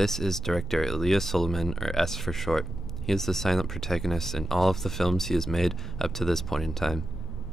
This is director Elias Suleiman, or S for short. He is the silent protagonist in all of the films he has made up to this point in time.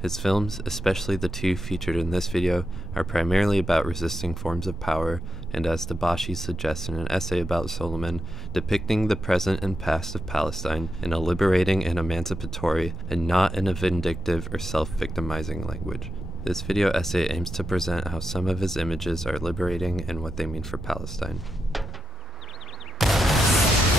His films, especially the two featured in this video, are primarily about resisting forms of power, and as Dabashi suggests in an essay about Suleiman, depicting the present and past of Palestine in a liberating and emancipatory, and not in a vindictive or self-victimizing language. This video essay aims to present how some of his images are liberating and what they mean for Palestine.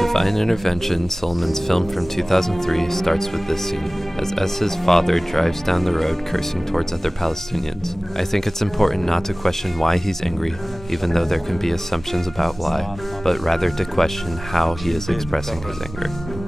Divine Intervention, Suleiman's film from 2003, starts with this scene, as S's father drives down the road cursing towards other Palestinians. I think it's important not to question why he's angry, even though there can be assumptions about why, but rather to question how he is expressing his anger.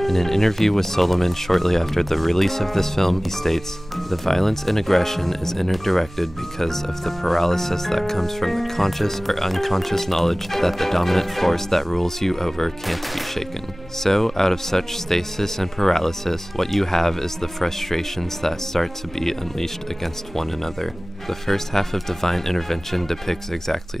In an interview with Suleiman shortly after the release of this film, he states, The violence and aggression is inner-directed because of the paralysis that comes from the conscious or unconscious knowledge that the dominant force that rules you over can't be shaken. So, out of such stasis and paralysis, what you have is the frustrations that start to be unleashed against one another. The first half of Divine Intervention depicts exactly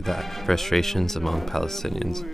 that frustrations among Palestinians.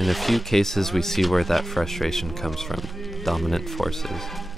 In a few cases, we see where that frustration comes from dominant forces.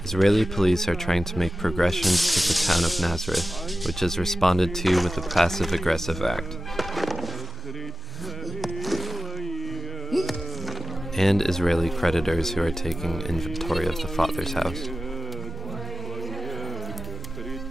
Israeli police are trying to make progressions to the town of Nazareth, which is responded to with a passive aggressive act. And Israeli creditors who are taking inventory of the father's house.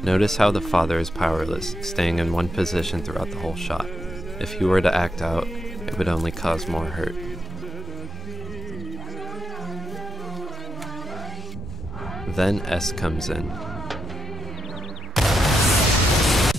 Notice how the father is powerless, staying in one position throughout the whole shot. If he were to act out, it would only cause more hurt. Then S comes in.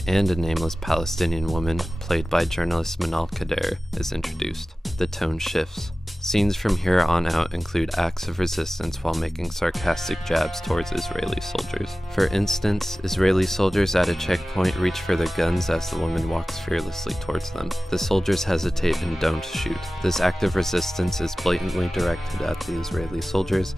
And a nameless Palestinian woman, played by journalist Manal Khader, is introduced. The tone shifts. Scenes from here on out include acts of resistance while making sarcastic jabs towards Israeli soldiers. For instance, Israeli soldiers at a checkpoint reach for their guns as the woman walks fearlessly towards them. The soldiers hesitate and don't shoot. This act of resistance is blatantly directed at the Israeli soldiers,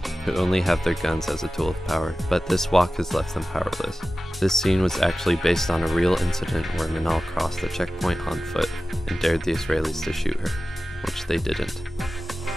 who only have their guns as a tool of power, but this walk has left them powerless. This scene was actually based on a real incident where Manal crossed the checkpoint on foot and dared the Israelis to shoot her, which they didn't.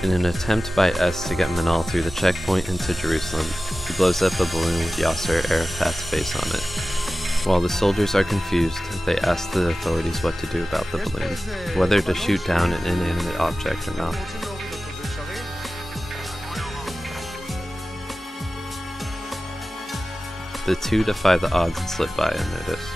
In an attempt by S to get Manal through the checkpoint into Jerusalem, he blows up a balloon with Yasser Arafat's face on it. While the soldiers are confused, they ask the authorities what to do about the balloon, whether to shoot down an inanimate object or not. The two defy the odds and slip by unnoticed.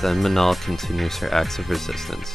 Then Manal continues her acts of resistance,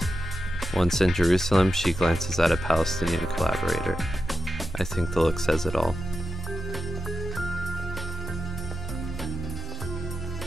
once in Jerusalem, she glances at a Palestinian collaborator. I think the look says it all.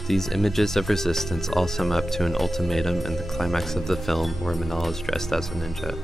These images of resistance all sum up to an ultimatum in the climax of the film where Manal is dressed as a ninja.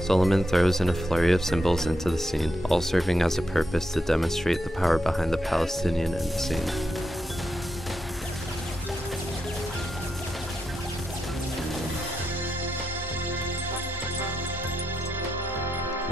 Suleiman throws in a flurry of symbols into the scene, all serving as a purpose to demonstrate the power behind the Palestinian in the scene.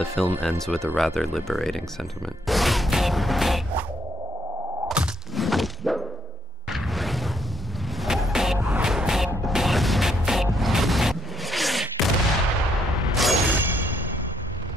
The film ends with a rather liberating sentiment.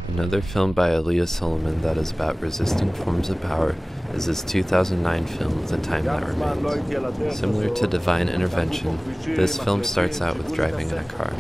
Another film by Elias Suleiman that is about resisting forms of power is his 2009 film The Time That Remains. Similar to Divine Intervention, this film starts out with driving in a car.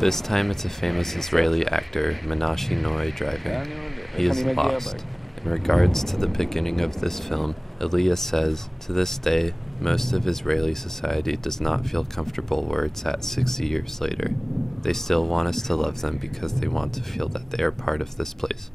This time it's a famous Israeli actor, Menashe Noy, driving. He is lost. In regards to the beginning of this film, Elias says, To this day, most of Israeli society does not feel comfortable where it's at 60 years later. They still want us to love them because they want to feel that they are part of this place.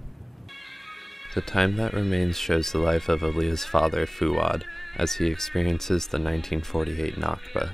The Time That Remains shows the life of Elias' father, Fuad, as he experiences the 1948 Nakba,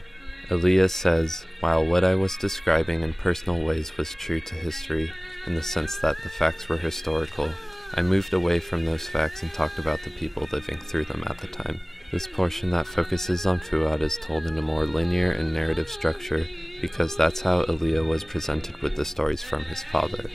Elias says, while what I was describing in personal ways was true to history, in the sense that the facts were historical, I moved away from those facts and talked about the people living through them at the time. This portion that focuses on Fuad is told in a more linear and narrative structure because that's how Elia was presented with the stories from his father.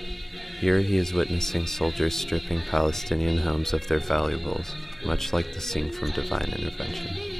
Here he is witnessing soldiers stripping Palestinian homes of their valuables, much like the scene from Divine Intervention.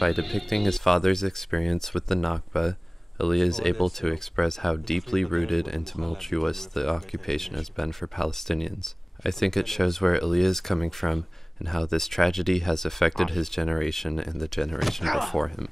By depicting his father's experience with the Nakba, Elia is able to express how deeply rooted and tumultuous the occupation has been for Palestinians. I think it shows where Elia is coming from and how this tragedy has affected his generation and the generation before him.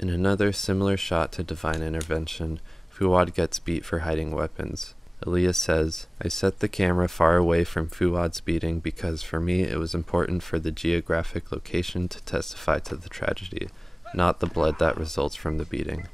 In another similar shot to Divine Intervention, Fuad gets beat for hiding weapons. Elia says, I set the camera far away from Fuad's beating because for me it was important for the geographic location to testify to the tragedy, not the blood that results from the beating.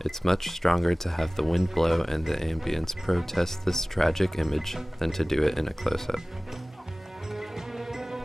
It's much stronger to have the wind blow and the ambience protest this tragic image than to do it in a close up.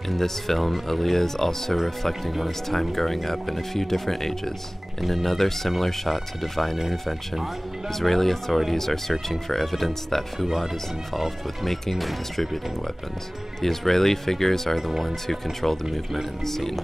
In this film, Elia is also reflecting on his time growing up in a few different ages. In another similar shot to Divine Intervention, Israeli authorities are searching for evidence that Fuad is involved with making and distributing weapons. The Israeli figures are the ones who control the movement in the scene.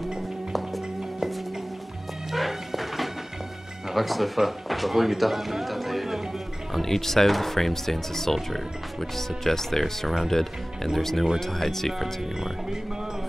On each side of the frame stands a soldier, which suggests they are surrounded and there's nowhere to hide secrets anymore.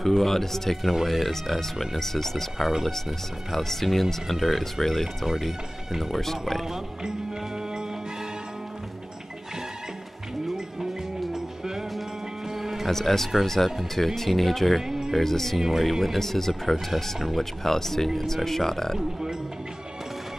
Fuad is taken away as S witnesses this powerlessness of Palestinians under Israeli authority in the worst way. As S grows up into a teenager, there is a scene where he witnesses a protest in which Palestinians are shot at.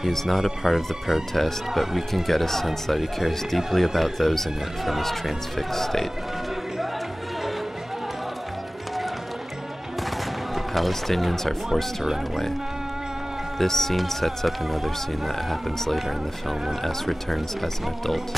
He is not a part of the protest, but we can get a sense that he cares deeply about those in it from his transfixed state. The Palestinians are forced to run away. This scene sets up another scene that happens later in the film when S returns as an adult.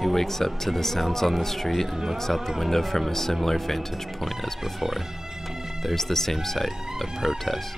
He wakes up to the sounds on the street and looks out the window from a similar vantage point as before. There's the same sight, a protest.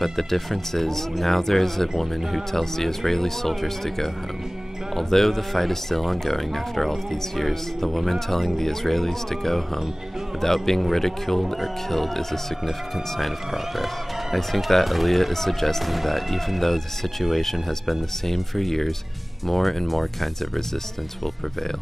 But the difference is, now there is a woman who tells the Israeli soldiers to go home. Although the fight is still ongoing after all these years, the woman telling the Israelis to go home without being ridiculed or killed is a significant sign of progress. I think that Elia is suggesting that even though the situation has been the same for years, more and more kinds of resistance will prevail.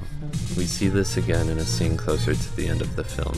We see this again in a scene closer to the end of the film,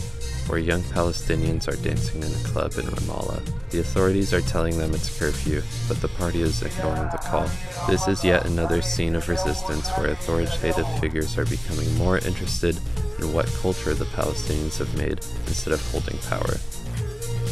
where young Palestinians are dancing in a club in Ramallah. The authorities are telling them it's curfew, but the party is ignoring the call. This is yet another scene of resistance where authoritative figures are becoming more interested in what culture the Palestinians have made instead of holding power.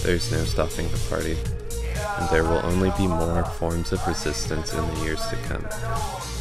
There's no stopping the party, and there will only be more forms of resistance in the years to come.